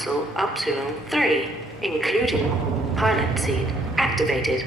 Console Upsilon 3, including pilot seat, activated.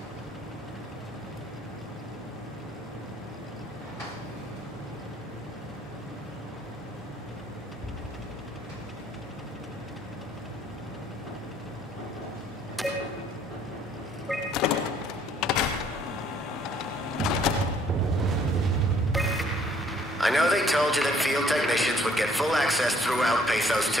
Know they told you that field technicians would get full access throughout Pathos 2.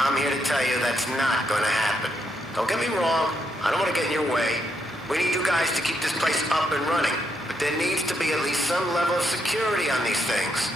I'm here to tell you that's not gonna happen. Don't get me wrong, I don't want to get in your way. We need you guys to keep this place up and running, but there needs to be at least some level of security on these things.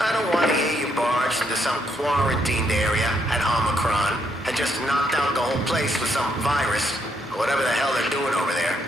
I don't want to hear you barged into some quarantined area at Omicron and just knocked out the whole place with some virus, or whatever the hell they're doing over there.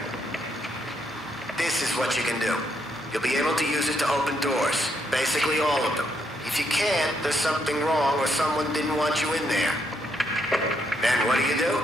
This is what you can do. You'll be able to use it to open doors. Basically all of them. If you can't, there's something wrong or someone didn't want you in there. Then what do you do?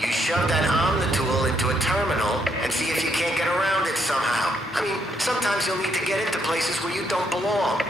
You shove that Omnitool into a terminal and see if you can't get around it somehow. I mean, sometimes you'll need to get into places where you don't belong.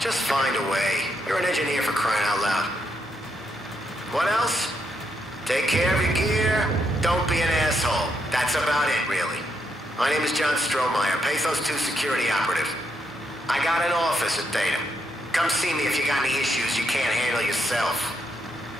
Just find a way. You're an engineer for crying out loud. What else? Take care of your gear. Don't be an asshole. That's about it, really. My name is John Strohmeyer, Pathos 2 security operative. I got an office at Theta. Come see me if you got any issues you can't handle yourself.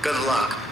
Good luck.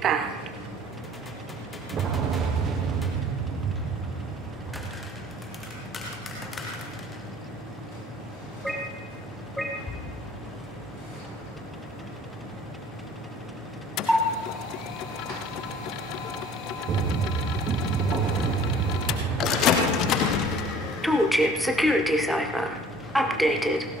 Security cipher. Updated.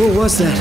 What was that?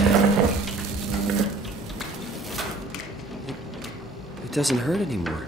It, it doesn't hurt anymore.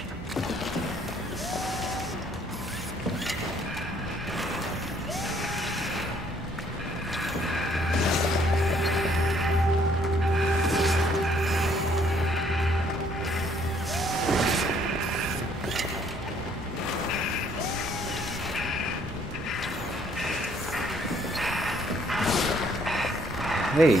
Hey,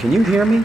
can you hear me?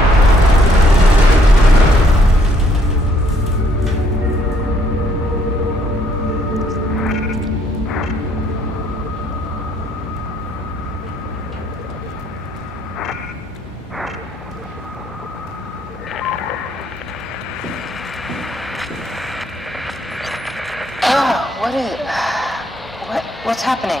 Happening?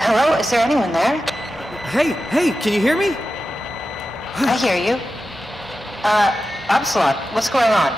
Hello? Is there anyone there? Hey, hey, can you hear me? I hear you. Uh, Upsilon, what's going on?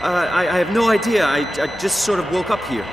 Uh, I, I have no idea. I, I just sort of woke up here.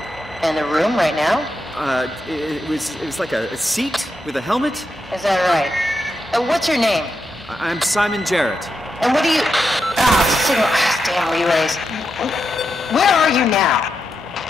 In the room right now? Uh, it, it was it was like a, a seat with a helmet. Is that right? Uh, what's your name? I, I'm Simon Jarrett. And what do you... Ah, signal... Damn relays. Where are you now?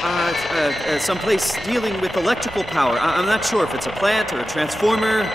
Uh, uh, uh, someplace dealing with electrical power. I, I'm not sure if it's a plant or a transformer.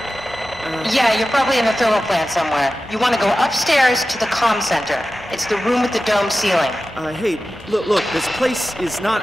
Yeah, you're probably in the thermal plant somewhere. You want to go upstairs to the comm center. It's the room with the dome ceiling. Uh, hey, look, look, this place is not.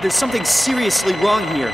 There's something seriously wrong here.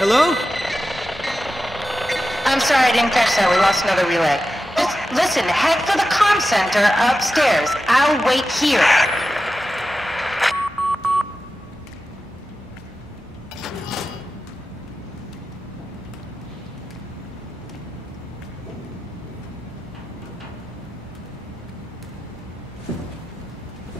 Hello? I'm sorry, I didn't catch that. We lost another relay. Just listen, head for the comm center upstairs. I'll wait here.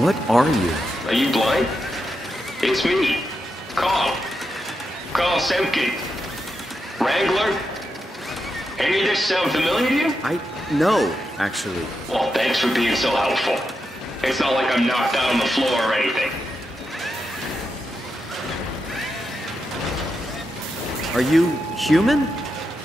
What are you? Are you blind? It's me, Carl. Carl Semken. Wrangler? Any of this sound familiar to you? I no, actually. Well, thanks for being so helpful. It's not like I'm knocked out on the floor or anything. Are you human?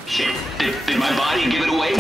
Shit, did, did my body give it away?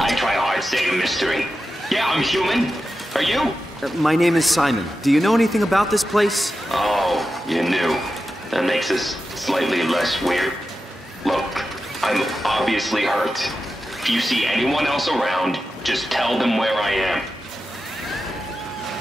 I try hard staying a mystery. Yeah, I'm human. Are you? Uh, my name is Simon. Do you know anything about this place? Oh, you knew. That makes us slightly less weird. Look, I'm obviously hurt. If you see anyone else around, just tell them where I am.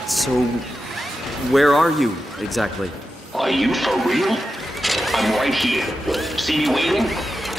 So, where are you exactly? Are you for real? I'm right here. See me waiting?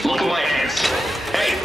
Look at my hands. Hey,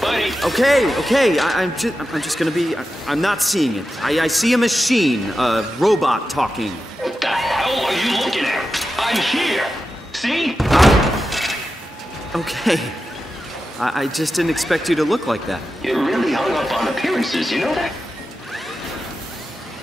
buddy. Okay, okay. I, I'm just, I'm just gonna be. I, I'm not seeing it. I, I see a machine, a robot talking. What the hell are you looking at? I'm here. See? Okay. I, I just didn't expect you to look like that. You're really hung up on appearances, you know that?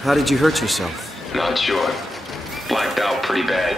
How did you hurt yourself? Not sure. Blacked out pretty bad.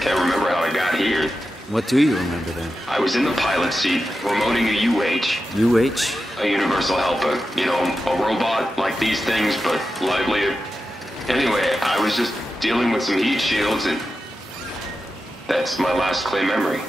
Can't remember how I got here. What do you remember then? I was in the pilot seat, remoting a UH, UH? a universal helper. You know, a robot like these things, but livelier. Anyway, I was just dealing with some heat shields and that's my last clear memory.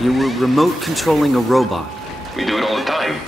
You were remote controlling a robot. We do it all the time.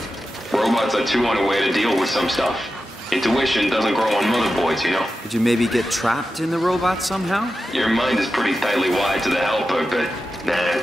Robots are too unaware to deal with some stuff. Intuition doesn't grow on motherboards, you know? Did you maybe get trapped in the robot somehow? Your mind is pretty tightly wired to the helper, but nah,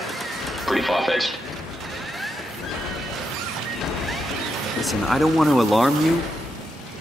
pretty far-fetched. Listen, I don't want to alarm you,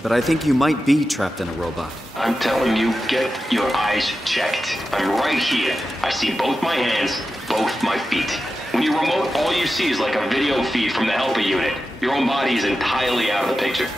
but I think you might be trapped in a robot. I'm telling you, get your eyes checked. I'm right here. I see both my hands, both my feet. When you remote, all you see is like a video feed from the helper unit. Your own body is entirely out of the picture.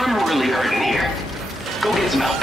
I'm really hurting here. Go get some help.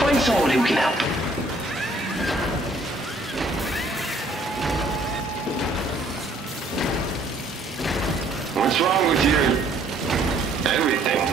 Find someone who can help. What's wrong with your... everything?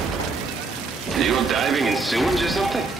Do you diving in sewage or something?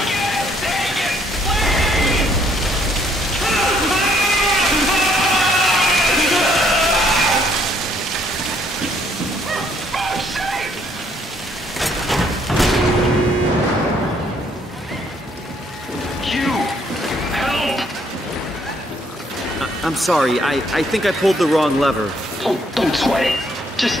Sorry, I, I think I pulled the wrong lever. Oh, don't sweat it. Just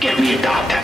get me a doctor.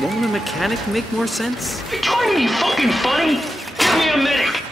Won't a mechanic make more sense? You trying to be fucking funny? Give me a medic.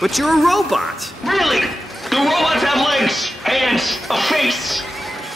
But you're a robot! Really? The robots have legs, hands, a face.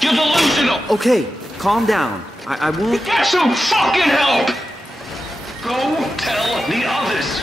You're delusional. Okay, calm down. I, I won't. Get some fucking help. Go tell the others.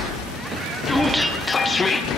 Don't touch me.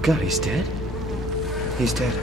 Oh god, he's dead? He's dead.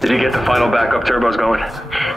Did you get the final backup turbos going?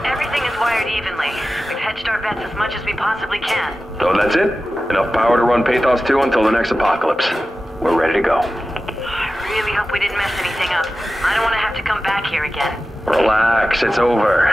Everything is wired evenly. We've hedged our bets as much as we possibly can. So that's it? Enough power to run Pathos 2 until the next apocalypse. We're ready to go. I really hope we didn't mess anything up. I don't want to have to come back here again. Relax, it's over.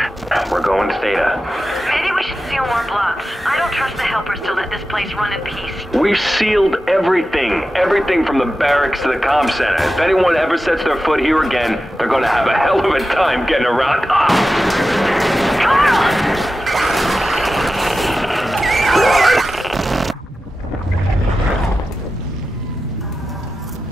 We're going to Theta. Maybe we should seal more blocks. I don't trust the helpers to let this place run in peace. We've sealed everything. Everything from the barracks to the comm center. If anyone ever sets their foot here again, they're gonna have a hell of a time getting around. Ah!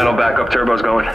Final backup turbos going?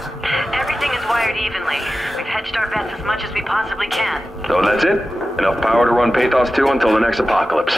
Everything is wired evenly. We've hedged our bets as much as we possibly can. So that's it? Enough power to run Pathos 2 until the next apocalypse.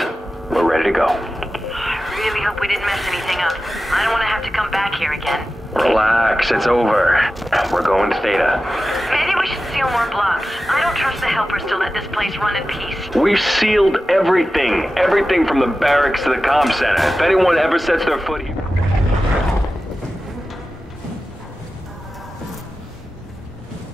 We're ready to go. I really hope we didn't mess anything up. I don't want to have to come back here again. Relax, it's over. We're going to Theta. Maybe we should seal more blocks. I don't trust the helpers to let this place run in peace. We've sealed everything. Everything from the barracks to the comm center. If anyone ever sets their foot here...